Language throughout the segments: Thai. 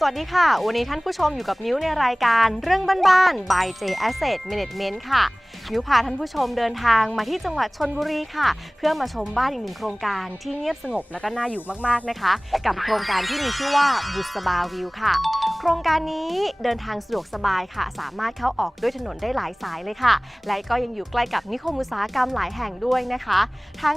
สวัสดีค่ะ วันนี้ท่านผู้ชมอยู่กับมิ้วในรายการเรื่องบ้านๆ by J Asset Management ค่ะ มิ้วพาท่านผู้ชมเดินทางมาที่จังหวัดชนบุรีค่ะ เพื่อมาชมบ้านอีกหนึ่งโครงการที่เงียบสงบและก็น่าอยู่มากๆนะคะ กับโครงการที่มีชื่อว่าบุษบาวิวค่ะ โครงการนี้เดินทางสะดวกสบายค่ะ สามารถเข้าออกด้วยถนนได้หลายสายเลยค่ะ และก็ยังอยู่ใกล้กับนิคมอุตสาหกรรมหลายแห่งด้วยนะคะ ทั้ง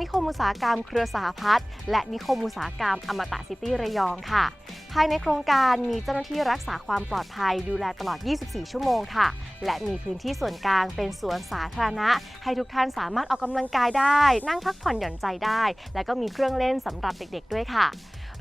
นิคมอุตสาหกรรมเครือสหพัฒน์และนิคมอุตสาหกรรมอมตะซิตี้ระยองค่ะ ภายในโครงการมีเจ้าหน้าที่รักษาความปลอดภัยดูแลตลอด 24 ชั่วโมงค่ะ และมีพื้นที่ส่วนกลางเป็นสวนสาธารณะ ให้ทุกท่านสามารถออกกำลังกายได้ นั่งพักผ่อนหย่อนใจได้ และก็มีเครื่องเล่นสำหรับเด็กๆด้วยค่ะ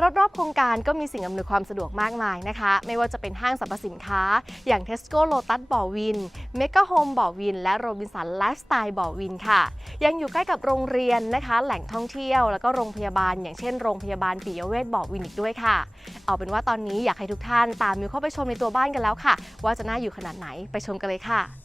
รอบๆโครงการก็มีสิ่งอำนวยความสะดวกมากมายนะคะ ไม่ว่าจะเป็นห้างสรรพสินค้า อย่าง Tesco Lotus บ่อวิน Mega Home บ่อวิน และโรบินสันไลฟ์สไตล์บ่อวินค่ะ ยังอยู่ใกล้กับโรงเรียนนะคะ แหล่งท่องเที่ยว แล้วก็โรงพยาบาล อย่างเช่นโรงพยาบาลปิยเวชบ่อวินอีกด้วยค่ะ เอาเป็นว่าตอนนี้อยากให้ทุกท่านตามมิวเข้าไปชมในตัวบ้านกันแล้วค่ะ ว่าจะน่าอยู่ขนาดไหนไปชมกันเลยค่ะ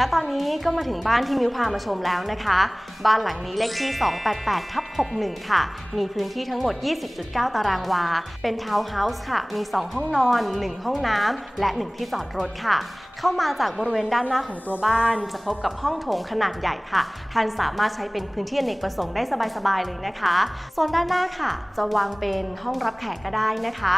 และตอนนี้ก็มาถึงบ้านที่มิวพามาชมแล้วนะคะ บ้านหลังนี้เลขที่ 288ทับ61 ค่ะ มีพื้นที่ทั้งหมด 20.9 ตารางวา เป็นทาวน์เฮาส์ค่ะ มี 2 ห้องนอน 1 ห้องน้ำ และ 1 ที่จอดรถค่ะ เข้ามาจากบริเวณด้านหน้าของตัวบ้าน จะพบกับห้องโถงขนาดใหญ่ค่ะ ท่านสามารถใช้เป็นพื้นที่อเนกประสงค์ได้สบายๆเลยนะคะ โซนด้านหน้าค่ะ จะวางเป็นห้องรับแขกก็ได้นะคะ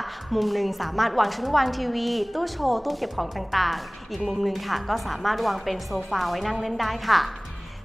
มุมหนึ่งสามารถวางชั้นวางทีวี ตู้โชว์ ตู้เก็บของต่างๆ อีกมุมหนึ่งค่ะ ก็สามารถวางเป็นโซฟาไว้นั่งเล่นได้ค่ะ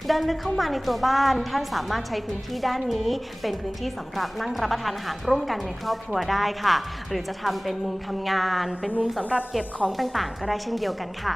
เดินลึกเข้ามาในตัวบ้าน ท่านสามารถใช้พื้นที่ด้านนี้ เป็นพื้นที่สำหรับนั่งรับประทานอาหารร่วมกันในครอบครัวได้ค่ะ หรือจะทำเป็นมุมทำงาน เป็นมุมสำหรับเก็บของต่างๆ ก็ได้เช่นเดียวกันค่ะ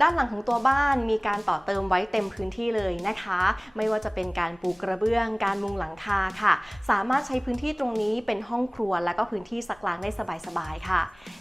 ด้านหลังของตัวบ้านมีการต่อเติมไว้เต็มพื้นที่เลยนะคะ ไม่ว่าจะเป็นการปูกระเบื้อง การมุงหลังคาค่ะ สามารถใช้พื้นที่ตรงนี้เป็นห้องครัว และก็พื้นที่ซักล้างได้สบายๆค่ะ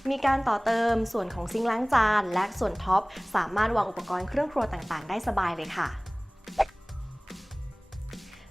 มีการต่อเติมส่วนของซิงค์ล้างจาน และส่วนท็อปสามารถวางอุปกรณ์เครื่องครัวต่างๆ ได้สบายเลยค่ะ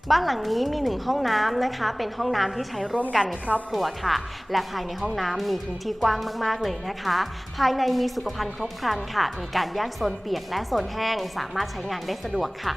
บ้านหลังนี้มีหนึ่งห้องน้ำนะคะ เป็นห้องน้ำที่ใช้ร่วมกันในครอบครัวค่ะ และภายในห้องน้ำมีพื้นที่กว้างมากๆเลยนะคะ ภายในมีสุขภัณฑ์ครบครันค่ะ มีการแยกโซนเปียกและโซนแห้ง สามารถใช้งานได้สะดวกค่ะ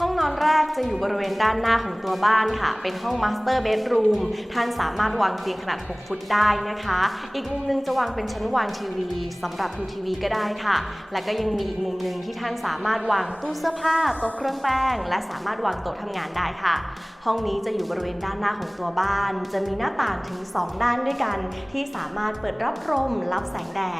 ห้องนอนแรกจะอยู่บริเวณด้านหน้าของตัวบ้านค่ะ เป็นห้องมาสเตอร์เบดรูม ท่านสามารถวางเตียงขนาด 6 ฟุตได้นะคะ อีกมุมหนึงจะวางเป็นชั้นวางทีวีสำหรับดูทีวีก็ได้ค่ะ และก็ยังมีอีกมุมหนึ่งที่ท่านสามารถวางตู้เสื้อผ้า โต๊ะเครื่องแป้ง และสามารถวางโต๊ะทำงานได้ค่ะ ห้องนี้จะอยู่บริเวณด้านหน้าของตัวบ้าน จะมีหน้าต่างถึง 2 ด้านด้วยกัน ที่สามารถเปิดรับลมรับแสงแด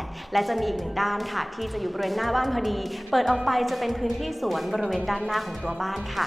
ด และจะมีอีกหนึ่งด้านค่ะ ที่จะอยู่บริเวณหน้าบ้านพอดี เปิดออกไปจะเป็นพื้นที่สวนบริเวณด้านหน้าของตัวบ้านค่ะ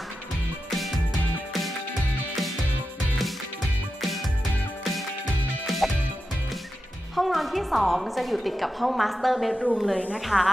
ห้องนอนที่2จะอยู่ติดกับห้องมาสเตอร์เบดรูมเลยนะคะ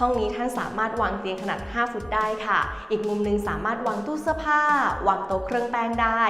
ห้องนี้ท่านสามารถวางเตียงขนาด 5 ฟุตได้ค่ะ อีกมุมหนึ่งสามารถวางตู้เสื้อผ้า วางโต๊ะเครื่องแป้งได้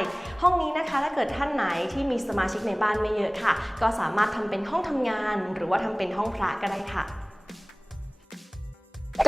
ห้องนี้นะคะถ้าเกิดท่านไหนที่มีสมาชิกในบ้านไม่เยอะค่ะ ก็สามารถทำเป็นห้องทำงาน หรือว่าทำเป็นห้องพระก็ได้ค่ะ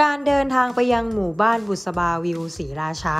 การเดินทางไปยังหมู่บ้านบุษบาวิวศรีราชา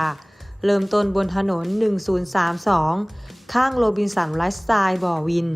เริ่มต้นบนถนน 1032 ข้างโรบินสันไลฟ์สไตล์บ่อวิน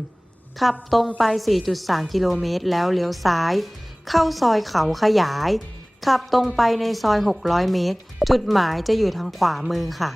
ขับตรงไป 4.3 กิโลเมตรแล้วเลี้ยวซ้าย เข้าซอยเขาขยาย ขับตรงไปในซอย 600 เมตร จุดหมายจะอยู่ทางขวามือค่ะ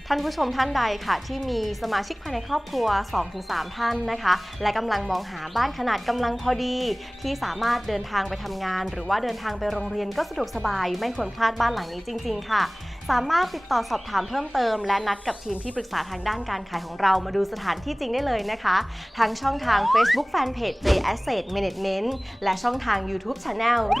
ท่านผู้ชมท่านใดค่ะที่มีสมาชิกภายในครอบครัว 2-3 ท่านนะคะ และกำลังมองหาบ้านขนาดกำลังพอดี ที่สามารถเดินทางไปทำงาน หรือว่าเดินทางไปโรงเรียนก็สะดวกสบาย ไม่ควรพลาดบ้านหลังนี้จริง ๆ ค่ะ สามารถติดต่อสอบถามเพิ่มเติม และนัดกับทีมที่ปรึกษาทางด้านการขายของเรามาดูสถานที่จริงได้เลยนะคะ ทางช่องทาง Facebook Fanpage J Asset Management และช่องทาง YouTube Channel เ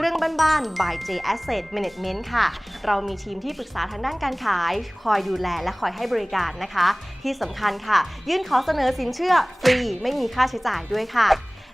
รื่องบ้านๆ by J Asset Management ค่ะ เรามีทีมที่ปรึกษาทางด้านการขาย คอยดูแลและคอยให้บริการนะคะ ที่สำคัญค่ะ ยื่นขอเสนอสินเชื่อฟรีไม่มีค่าใช้จ่ายด้วยค่ะ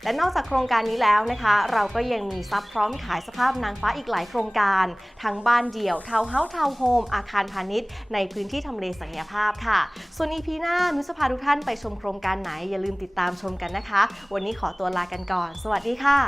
และนอกจากโครงการนี้แล้วนะคะ เราก็ยังมีซับพร้อมขายสภาพนางฟ้าอีกหลายโครงการ ทั้งบ้านเดี่ยวทาวน์เฮาส์ทาวน์โฮมอาคารพาณิชย์ ในพื้นที่ทำเลศักยภาพค่ะ ส่วนอีพีหน้ามิวจะพาทุกท่านไปชมโครงการไหนอย่าลืมติดตามชมกันนะคะ วันนี้ขอตัวลากันก่อน สวัสดีค่ะ